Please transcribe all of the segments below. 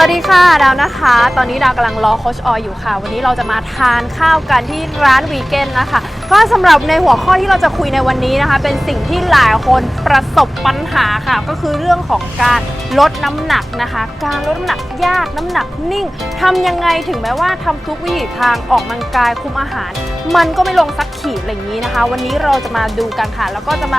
สวัสดีค่ะดาวนะคะ ตอนนี้ดาวกำลังรอโคชออยอยู่ค่ะ วันนี้เราจะมาทานข้าวกันที่ร้านวีเกนนะคะ ก็สำหรับในหัวข้อที่เราจะคุยในวันนี้นะคะ เป็นสิ่งที่หลายคนประสบปัญหาค่ะ ก็คือเรื่องของการลดน้ำหนักนะคะ การลดน้ำหนักยากน้ำหนักนิ่งทำยังไงถึงแม้ว่าทำทุกวิถีทางออกกำลังกายคุมอาหาร มันก็ไม่ลงสักขีดอะไรอย่างนี้นะคะ วันนี้เราจะมาดูกันค่ะ แล้วก็จะม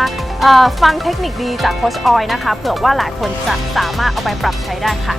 าฟังเทคนิคดีจากโคชออยนะคะเผื่อว่าหลายคนจะสามารถเอาไปปรับใช้ได้ค่ะ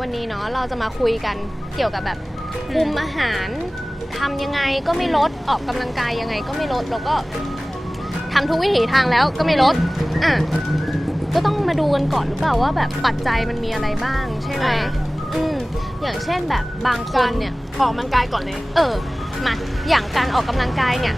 วันนี้เนาะเราจะมาคุยกันเกี่ยวกับแบบคุมอาหารทำยังไงก็ไม่ลดออกกำลังกายยังไงก็ไม่ลดแล้วก็ทำทุกวิถีทางแล้วก็ไม่ลดอะก็ต้องมาดูกันก่อนหรือเปล่าว่าแบบปัจจัยมันมีอะไรบ้างใช่ไหมอ่า อืมอย่างเช่นแบบบางคนเนี่ย ออกกำลังกายก่อนเลย เออ มา อย่างการออกกำลังกายเนี่ย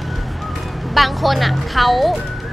บางคนอะเขา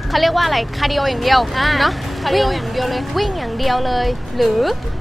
เขาเรียกว่าอะไร คาร์ดิโออย่างเดียว อ่า เนาะ คาร์ดิโอวิ่งอย่างเดียวเลย วิ่งอย่างเดียวเลย หรือ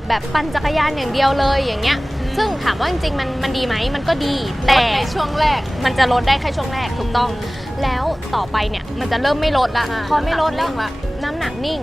แบบปั่นจักรยานอย่างเดียวเลยอย่างเงี้ย อืม ซึ่งถามว่าจริงๆมันมันดีไหมมันก็ดีแต่ แต่ในช่วงแรก มันจะลดได้แค่ช่วงแรกถูกต้อง อืมแล้วต่อไปเนี่ยมันจะเริ่มไม่ลดละอ่าพอไม่ลดแล้วน้ำหนักนิ่งละน้ำหนักนิ่ง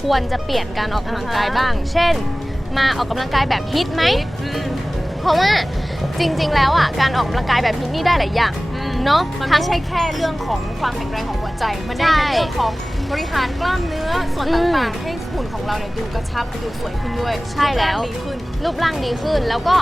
ควรจะเปลี่ยนการออกกำลังกายอ่าฮะ บ้าง เช่น มาออกกำลังกายแบบฮิตไหม อืมเพราะว่าจริง ๆ แล้วอะการออกกำลังกายแบบฮิตนี่ได้หลายอย่าง อืมเนอะมันทั้ไม่งใช่แค่เรื่องของความแข็งแรงของหัวใจ มันได้ใช่ในเรื่องของ บริหารกล้ามเนื้อส่วนอืมต่างๆ ให้หุ่นของเราเนี่ยดูกระชับดูสวยขึ้นด้วยใช่แล้ว รูปร่างดีขึ้น รูปร่างดีขึ้น แล้วก็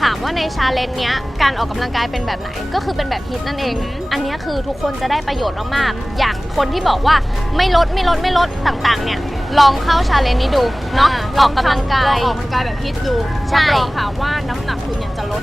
ถามว่าในชาเลนจ์เนี้ยการออกกำลังกายเป็นแบบไหนก็คือเป็นแบบฮิตนั่นเอง อือหืออั อันเนี้ยคือทุกคนจะได้ประโยชน์มากๆอย่างคนที่บอกว่าไม่ลดไม่ลดไม่ลดต่างๆ เนี่ย ลองเข้าชาเลนจ์นี้ดูเนาะอ่ออกกำลังกาลอยงออกกำลังกายแบบฮิตดูใช่ รับรองค่ะว่าน้ำหนักคุณเนี่ยจะลด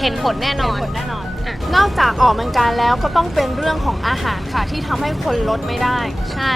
เห็นผลแน่นอนเห็ผลแน่นอนอะนอกจากออกกำลังกายแล้วก็ต้องเป็นเรื่องของอาหารค่ะ ที่ทำให้คนลดไม่ได้ ใช่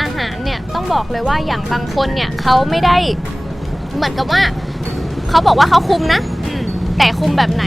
อาหารเนี่ยต้องบอกเลยว่าอย่างบางคนเนี่ยเขาไม่ได้เหมือนกับว่าเขาบอกว่าเขาคุมนะอืมแต่คุมแบบไหน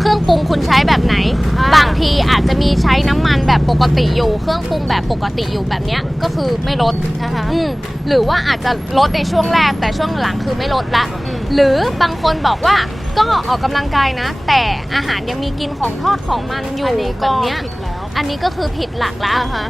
เครื่องปรุงคุณใช้แบบไหน อ่า บางทีอาจจะมีใช้น้ำมันแบบปกติอยู่ เครื่องปรุงแบบปกติอยู่แบบเนี้ยก็คือไม่ลดนะคะอืมหรือว่าอาจจะลดในช่วงแรกแต่ช่วงหลังคือไม่ลดละ อืม หรือบางคนบอกว่าก็ออกกำลังกายนะ แต่อาหารยังมีกินของทอดของมันอยู่อันนี้แบก็บเนี้ยผิดแล้วอันนี้ก็คือผิดหลักละ อ่าฮะ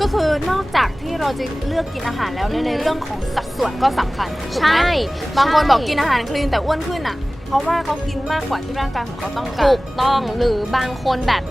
ก็คือนอกจากที่เราจะเลือกกินอาหารแล้วเนี่ยอือฮึในเรื่องของสัดส่วนก็สำคัญถูกไหมใช่บางคนใช่บอกกินอาหารคลีนแต่อ้วนขึ้นอะ เพราะว่าเขากินมากกว่าที่ร่างกายของเขาต้องการ ถูกต้องหรือบางคนแบบ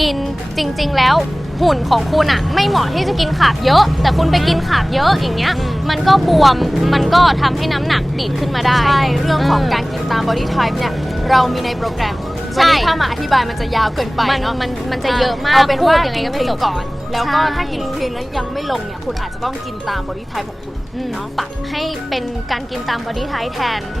กินจริง ๆ แล้วหุ่นของคุณอะไม่เหมาะที่จะกินขาบเยอะ แต่คุณไปกินขาบเยอะอย่างเงี้ย อืม มันก็บวมมันก็ทำให้น้ำหนักดีดขึ้นมาได้ ใช่ เรื่องของเออการกินตาม body type เนี่ย เรามีในโปรแกรม ใช่ วันนี้ถ้ามาอธิบายมันจะยาวเกินไปมันเนาะมันมันจะเยอะมากเอาเป็นพูว่าดยังไงกินก็คไม่ลีนจบก่อน แล้วก็ใช่ ถ้ากินคลีนแล้วยังไม่ลงเนี่ยคุณอาจจะต้องกินตาม body type ของคุณอืมเนาะ ปรับให้เป็นการกินตามบอดี้ไทป์แทนอื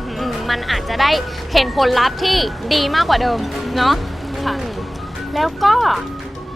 อหืออื มมันอาจจะได้เห็นผลลัพธ์ที่ดีมากกว่าเดิมเนาะค่ะ อืม แล้วก็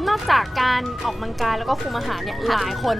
นอกจากการออกกำลังกายแล้วก็คุมอาหารเนี่ยค่ะหลายคน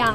ยัง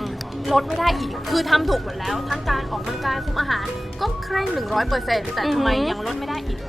ลดไม่ได้อีก คือทำถูกหมดแล้ว ทั้งการออกกำลังกายคุมอาหารก็เคร่ง100%แต่ทำไมยังลดไม่ได้อีก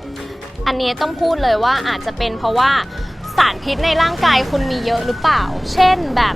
อันนี้ต้องพูดเลยว่าอาจจะเป็นเพราะว่าสารพิษในร่างกายคุณมีเยอะหรือเปล่า เช่นแบบ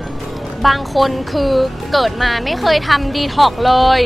บางคนคือเกิดมาไม่เคยทำดีท็อกซ์เลย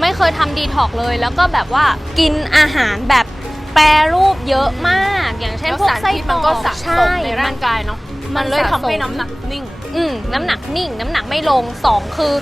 ไม่เคยทำดีท็อกซ์เลย แล้วก็แบบว่ากินอาหารแบบแปรรูปเยอะมาก อย่างเช่นแล้วพวกสารไส้พิษกรมันอก็กสะสใช่มในร่างกายเนาะมันเลยทำให้น้ำหนักนิ่ง อืมน้ำหนักนิ่ง น้ำหนักไม่ลงสองคือ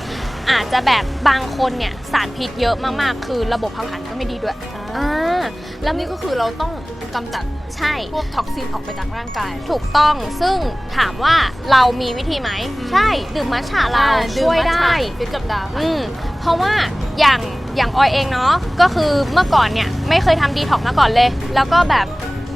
อาจจะแบบบางคนเนี่ยสารพิษเยอะมากๆ คือระบบเผาผลาญก็ไม่ดีด้วยอ่าแล้แล้ววนี่ก็คือเราต้องกำจัดใช่ พวกท็อกซินออกไปจากร่างกาย ถูกต้องซึ่งถามว่าเรามีวิธีไหมอืมใช่ ดื่มมัทฉะเราอ่ดื่มช่วยมัทได้ฉะฟิตกับดาวค่ะ อืมเพราะว่าอย่างอย่างออยเองเนาะก็คือเมื่อก่อนเนี่ยไม่เคยทำดีท็อกมาก่อนเลย แล้วก็แบบ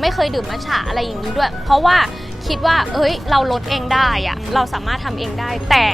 ไม่เคยดื่มมัทฉะอะไรอย่างนี้ด้วย เพราะว่าคิดว่า เอ้ย เราลดเองได้อะเราสามารถทำเองได้ แต่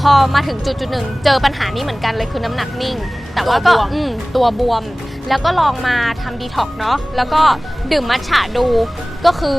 พอมาถึงจุดจุดๆหนึ่งเจอปัญหานี้เหมือนกันเลยคือน้ำหนักนิ่ง แต่ว่าก็ตัวบวม อืมตัวบวม แล้วก็ลองมาทำดีท็อกเนาะแล้วก็ดื่มมัทฉะดูก็คือ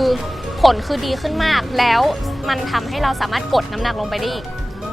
ผลคือดีขึ้นมาก แล้วมันทำให้เราสามารถกดน้ำหนักลงไปได้อีก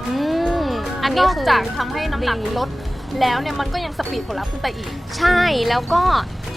อืมอันนนี้อกคือ จากทำให้น้ำหนักดี ลด แล้วเนี่ยมันก็ยังสปีดผลลัพธ์ขึ้นไปอีก ใช่แล้วก็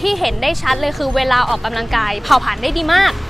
ที่เห็นได้ชัดเลยคือเวลาออกกำลังกายเผาผลาญได้ดีมากอื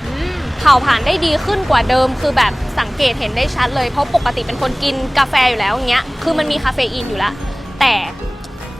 เผาผลาญได้ดีขึ้นกว่าเดิม คือแบบสังเกตเห็นได้ชัดเลย เพราะปกติเป็นคนกินกาแฟอยู่แล้วอย่างเงี้ย คือมันมีคาเฟอีนอยู่แล้ว แต่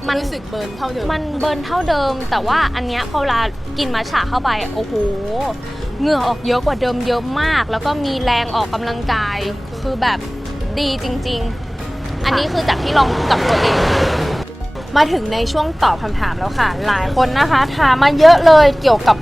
มันรู้สึกเบิร์นเท่าเดิม มันเบิร์นเท่าเดิม แต่ว่าอันเนี้ยพอเวลากินมัทฉะเข้าไป โอ้โห เหงื่อออกเยอะกว่าเดิมเยอะมาก แล้วก็มีแรงออกกำลังกาย คือแบบดีจริง ๆ อันนี้คือจากที่ลองกับตัวเอง มาถึงในช่วงตอบคำถามแล้วค่ะ หลายคนนะคะถามมาเยอะเลยเกี่ยวกับ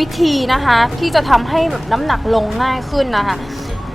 วิธีนะคะ ที่จะทำให้แบบน้ำหนักลงง่ายขึ้นนะคะ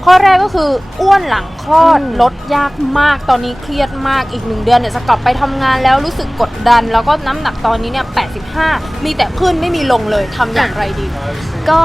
ข้อแรกก็คืออ้วนหลังคลอดอืม ลดยากมากตอนนี้เครียดมากอีกหนึ่งเดือนเนี่ยจะกลับไปทำงานแล้วรู้สึกกดดัน แล้วก็น้ำหนักตอนนี้เนี่ย85 มีแต่ขึ้นไม่มีลงเลยทำอย่างไรดี ก็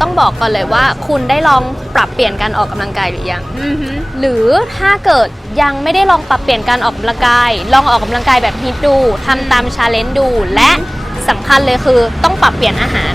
ต้องบอกก่อนเลยว่าคุณได้ลองปรับเปลี่ยนการออกกำลังกายหรือยัง อือหือ หรือถ้าเกิดยังไม่ได้ลองปรับเปลี่ยนการออกกำลังกาย ลองออกกำลังกายแบบฮิตดูทำตามชาเลนจ์ดู และ สำคัญเลยคือต้องปรับเปลี่ยนอาหาร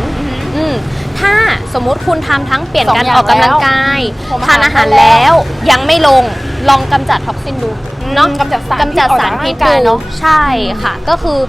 อืมถ้าสมมุติคุณทำทั้งเปลี่ยนสองการอย่างออกกำลังกายผมทานอาหารอาหารแล้แล้ววยังไม่ลงลองกำจัดท็อกซินดูเนาะกำจัดสารกำจัดพิษออกสาจากรพิษร่างกายดูเนาะใช่ค่ะ ก็คือ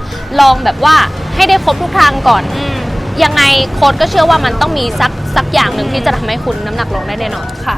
ลองแบบว่าให้ได้ครบทุกทางก่อนอืมยังไงโค้ดก็เชื่อว่ามันต้องมีสักสักอย่างหนึ่งที่จะทำให้คุณน้ำหนักลงได้แน่นอนค่ะ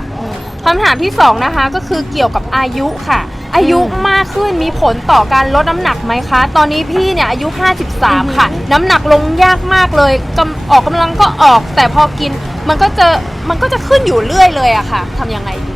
คำถามที่สองนะคะก็คือเกี่ยวกับอายุค่ะ อายุมากขึ้นมีผลต่อการลดน้ำหนักไหมคะ ตอนนี้พี่เนี่ยอายุ 53 ค่ะ น้ำหนักลงยากมากเลยกำออกกำลังก็ออก แต่พอกินมันก็จะมันก็จะขึ้นอยู่เรื่อยเลยอะค่ะทำยังไงดี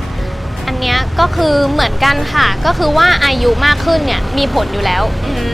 อันเนี้ยก็คือเหมือนกันค่ะ ก็คือว่าอายุมากขึ้นเนี่ยมีผลอยู่แล้ว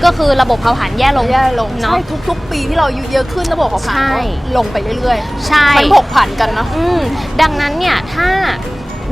ก็ก็คือระบบเผาผลาญแย่ลง แย่ลงเนาะใช่ทุก ๆ ปีที่เราอายุเยอะขึ้นระบบของผ่านใช่ ก็ลงไปเรื่อยใช่ ๆ มันผกผันกันเนาะ อืมดังนั้นเนี่ยถ้า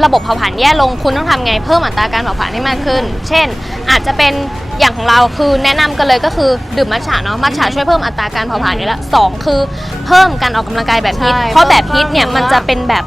ระบบเผาผลาญแย่ลงคุณต้องทำไงเพิ่มอัตราการเผาผลาญให้มากขึ้น เช่น อาจจะเป็นอย่างของเราคือแนะนำกันเลยก็คือดื่มมัทฉะเนาะมัทฉะช่วยเพิ่มอัตราการเผาผลาญอยู่แล้วสองคือเพิ่มการออกกำลังกายแบบฮิตใช่เพราะแบบฮิตเนี่ยเพิ่มมันจะเป็นแบบ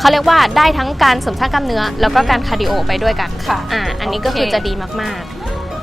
เขาเรียกว่าได้ทั้งการเสริมสร้างกล้ามเนื้อ แล้วก็การคาร์ดิโอไปด้วยกันค่ะอ่าอันนี้ก็โอเคคือจะดีมาก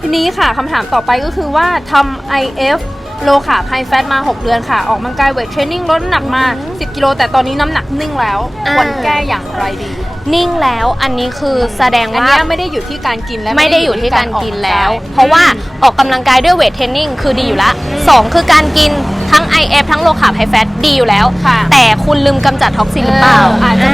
ทีนี้ค่ะคำถามต่อไปก็คือว่าทำ IF โลขาไฮแฟตมา 6 เดือนค่ะ ออกกำลังกายเวทเทรนนิ่งลดน้ำหนักมา 10 กิโล แต่ตอนนี้น้ำหนักนิ่งแล้วอ่า ควรแก้อย่างไรดีๆนิ่งแล้วอันนี้คือแสดงอันว่า เนี้ยไม่ได้อยู่ที่การกินและไม่ได้อยู่ที่การกินแล้วออกกำลังกายเพราะว่าออกกำลังกายด้วยเวทเทรนนิ่งคือดีอยู่แล้วสองคือการกินทั้ง IF ทั้งโลคาร์บไฮแฟตดีอยู่แล้ว ค่ะ แต่คุณลืมกำจัดท็อกซินหรือเปล่าอาจจะ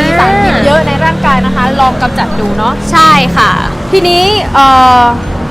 มีสารพิษเยอะในร่างกายนะคะ ลองกำจัดดูเนาะ ใช่ค่ะ ทีนี้เอ่อ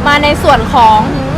มาในส่วนของเอ่อ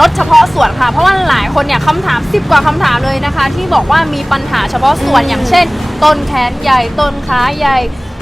ลดเฉพาะส่วนค่ะ เพราะว่าหลายคนเนี่ยคำถาม 10 กว่าคำถามเลยนะคะ ที่บอกว่ามีปัญหาเฉพาะส่วนอืมอย่างเช่น ต้นแขนใหญ่ต้นขาใหญ่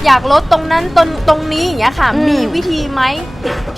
อยากลดตรงนั้นต้นตรงนี้อย่างเงี้ยค่ะ อืม มีวิธีไหม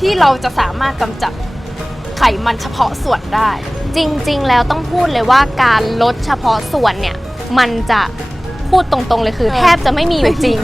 ที่เราจะสามารถกำจัดไขมันเฉพาะส่วนได้ จริงๆ แล้วต้องพูดเลยว่าการลดเฉพาะส่วนเนี่ย มันจะพูดตรงๆเลยคือ เออแทบจะไม่มีอยู่จริง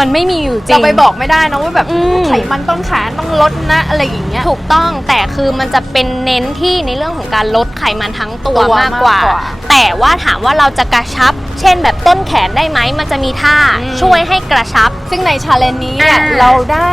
มันไม่มีอยู่จริเรางไปบอกไม่ได้นะว่าแบบอืม ไขมันต้นขาต้องลดนะอะไรอย่างเงี้ย ถูกต้องแต่คือมันจะเป็นเน้นที่ในเรื่องของการลดไขมันทั้งตัวตัวมากกว่า มากกว่าแต่ว่าถามว่าเราจะกระชับ เช่นแบบต้นแขนได้ไหมมันจะมีท่าอืม ช่วยให้กระชับ ซึ่งในชาเลนจ์นี้เนี่ยอ่า เราได้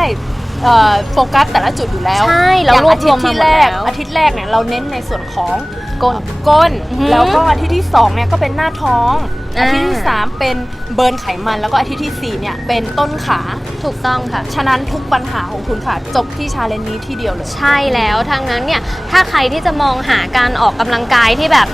เอ่อโฟกัสแต่ละจุดอยู่แล้วใช่เราอย่างรวอาบทิรตวมย์มาที่หมดแรกแล้ว อาทิตย์แรกเนี่ยเราเน้นในส่วนของก้น ก้น อือหือแล้วก็อาทิตย์ที่สองเนี่ยก็เป็นหน้าท้อง อ่า อาทิตย์ที่สามเป็นเบิร์นไขมัน แล้วก็อาทิตย์ที่สี่เนี่ยเป็นต้นขา ถูกต้องค่ะ ฉะนั้นทุกปัญหาของคุณค่ะ จบที่ชาเลนจ์นี้ที่เดียวเลย ใช่แล้วทางนั้นเนี่ย ถ้าใครที่จะมองหาการออกกำลังกายที่แบบ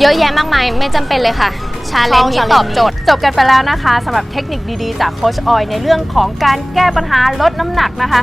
เยอะแยะมากมายไม่จำเป็นเลยค่ะ ชาเลนจ์นี้ตอบโจทย์ จบกันไปแล้วนะคะสำหรับเทคนิคดีๆ จากโคชออยในเรื่องของการแก้ปัญหาลดน้ำหนักนะคะ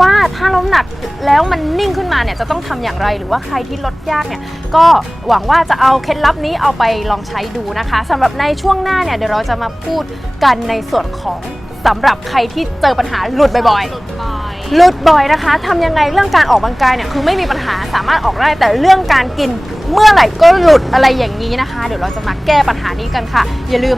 ว่าถ้าลดน้ำหนักแล้วมันนิ่งขึ้นมาเนี่ยจะต้องทำอย่างไรหรือว่าใครที่ลดยากเนี่ยก็หวังว่าจะเอาเคล็ดลับนี้เอาไปลองใช้ดูนะคะสำหรับในช่วงหน้าเนี่ยเดี๋ยวเราจะมาพูดกันในส่วนของ สำหรับใครที่เจอปัญหาหลุดบ่อยๆ หลุดบ่อยนะคะทำยังไงเรื่องการออกกำลังกายเนี่ยคือไม่มีปัญหาสามารถออกได้แต่เรื่องการกินเมื่อไหร่ก็หลุดอะไรอย่างนี้นะคะ เดี๋ยวเราจะมาแก้ปัญหานี้กันค่ะ อย่าลืม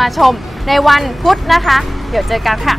มาชมในวันพุธนะคะ เดี๋ยวเจอกันค่ะ